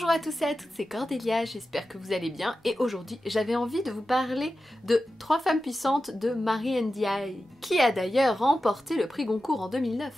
Bonjour à tous et à toutes, c'est Cordélia, j'espère que vous allez bien et aujourd'hui j'avais envie de vous parler de Trois femmes puissantes de Marie Ndiaye qui a d'ailleurs remporté le prix Goncourt en 2009,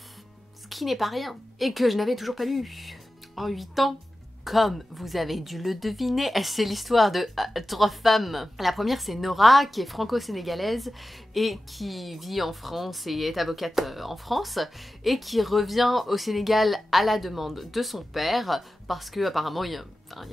ce qui n'est pas rien, et que je n'avais toujours pas lu. En 8 ans, comme vous avez dû le deviner, c'est l'histoire de euh, trois femmes. La première c'est Nora qui est franco-sénégalaise et qui vit en France et est avocate euh, en France et qui revient au Sénégal à la demande de son père parce que apparemment il y, a,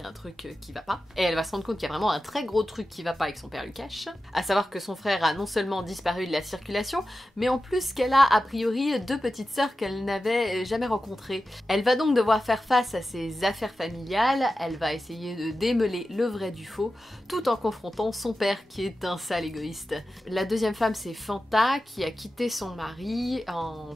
un truc qui va pas. Et elle va se rendre compte qu'il y a vraiment un très gros truc qui va pas avec son père Lucash. À savoir que son frère a non seulement disparu de la circulation, mais en plus qu'elle a a priori deux petites sœurs qu'elle n'avait jamais rencontrées. Elle va donc devoir faire face à ses affaires familiales, elle va essayer de démêler le vrai du faux, tout en confrontant son père qui est un sale égoïste. La deuxième femme c'est Fanta qui a quitté son mari en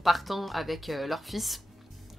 partant avec euh, leur fils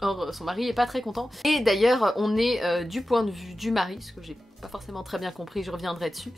Or, son mari est pas très content. Et d'ailleurs, on est euh, du point de vue du mari, ce que j'ai pas forcément très bien compris, je reviendrai dessus.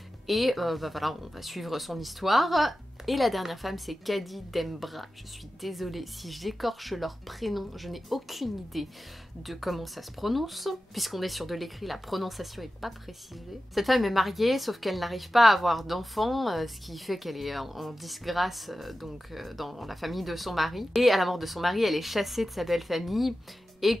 Et euh, bah voilà, on va suivre son histoire. Et la dernière femme, c'est Kadi Dembra. Je suis désolée si j'écorche leur prénom, je n'ai aucune idée de comment ça se prononce. Puisqu'on est sur de l'écrit, la prononciation est pas précisée. Cette femme est mariée, sauf qu'elle n'arrive pas à avoir d'enfants, euh, ce qui fait qu'elle est en, disgrâce euh, donc dans la famille de son mari. Et à la mort de son mari, elle est chassée de sa belle famille et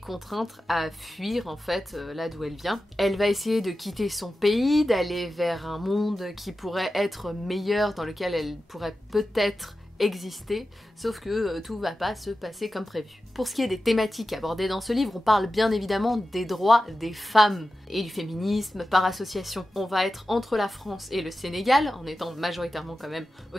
contrainte à fuir en fait euh, là d'où elle vient. Elle va essayer de quitter son pays, d'aller vers un monde qui pourrait être meilleur, dans lequel elle pourrait peut-être exister, sauf que euh, tout va pas se passer comme prévu. Pour ce qui est des thématiques abordées dans ce livre, on parle bien évidemment des droits des femmes et du féminisme par association. On va être entre la France et le Sénégal, en étant majoritairement quand même au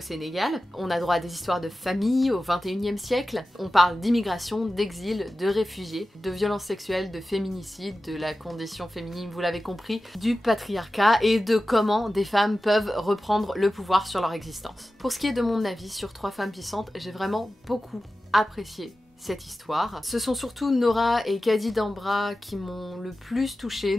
Sénégal. On a droit à des histoires de famille au 21e siècle. On parle d'immigration, d'exil, de réfugiés, de violences sexuelles, de féminicide, de la condition féminine, vous l'avez compris, du patriarcat et de comment des femmes peuvent reprendre le pouvoir sur leur existence. Pour ce qui est de mon avis sur trois femmes puissantes, j'ai vraiment beaucoup apprécié cette histoire. Ce sont surtout Nora et Caddy Dambra qui m'ont le plus touchée,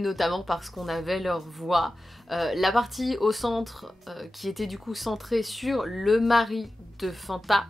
notamment parce qu'on avait leur voix. Euh, la partie au centre, euh, qui était du coup centrée sur le mari de Fanta,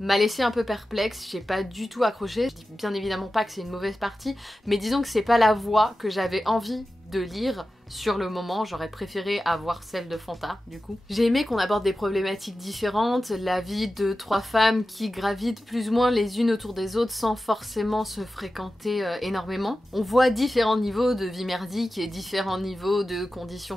m'a laissé un peu perplexe, j'ai pas du tout accroché. Je dis bien évidemment pas que c'est une mauvaise partie, mais disons que c'est pas la voix que j'avais envie de lire sur le moment, j'aurais préféré avoir celle de Fanta, du coup. J'ai aimé qu'on aborde des problématiques différentes, la vie de trois femmes qui gravitent plus ou moins les unes autour des autres sans forcément se fréquenter euh, énormément. On voit différents niveaux de vie merdique et différents niveaux de conditions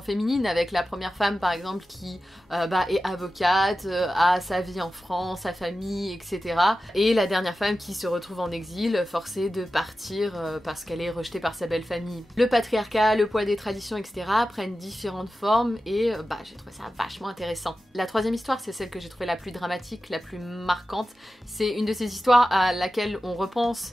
féminines, avec la première femme par exemple qui euh, bah, est avocate, euh, a sa vie en France, sa famille, etc. Et la dernière femme qui se retrouve en exil, forcée de partir parce qu'elle est rejetée par sa belle famille. Le patriarcat, le poids des traditions etc., prennent différentes formes et euh, bah, j'ai trouvé ça vachement intéressant. La troisième histoire, c'est celle que j'ai trouvée la plus dramatique, la plus marquante. C'est une de ces histoires à laquelle on repense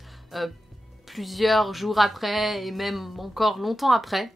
euh, plusieurs jours après et même encore longtemps après.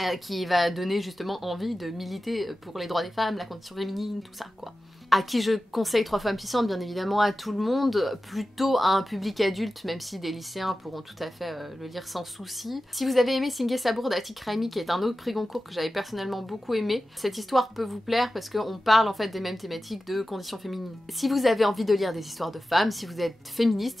Euh, qui va donner justement envie de militer pour les droits des femmes, la condition féminine, tout ça quoi à qui je conseille Trois femmes puissantes, bien évidemment à tout le monde, plutôt à un public adulte, même si des lycéens pourront tout à fait euh, le lire sans souci. Si vous avez aimé Singé Sabour d'Atik Raimi, qui est un autre prix Goncourt que j'avais personnellement beaucoup aimé, cette histoire peut vous plaire parce qu'on parle en fait des mêmes thématiques de conditions féminines. Si vous avez envie de lire des histoires de femmes, si vous êtes féministe,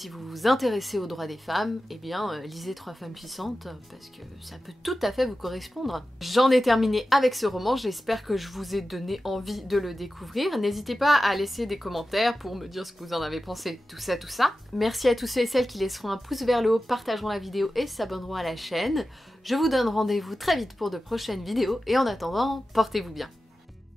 si vous vous intéressez aux droits des femmes, eh bien euh, lisez Trois femmes puissantes parce que ça peut tout à fait vous correspondre. J'en ai terminé avec ce roman, j'espère que je vous ai donné envie de le découvrir. N'hésitez à laisser des commentaires pour me dire ce que vous en avez pensé, tout ça, tout ça. Merci à tous ceux et celles qui laisseront un pouce vers le haut, partageront la vidéo et s'abonneront à la chaîne. Je vous donne rendez-vous très vite pour de prochaines vidéos et en attendant, portez-vous bien.